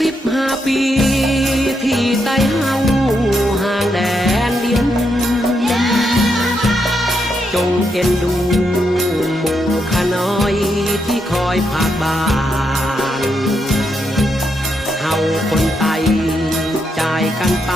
สิบห้าปีที่ไต้เฮาหางแดนดีนจงเอ็นดูหมู่ขน้อยที่คอยภาคบ้านเฮาคนไตจ่ายกันไป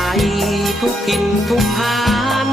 ทุกทินทุกพาน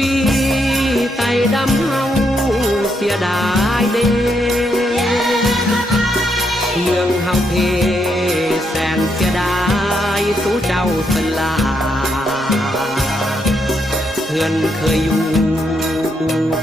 ปีไตดำเฮาเสียดายเด้เมืองเฮาเพแสนเสียดายสู้เจ้าสลาเพื่อนเคยอยู่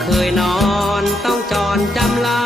เคยนอนต้องจอนจำลา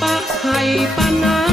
ปะให้ปะนา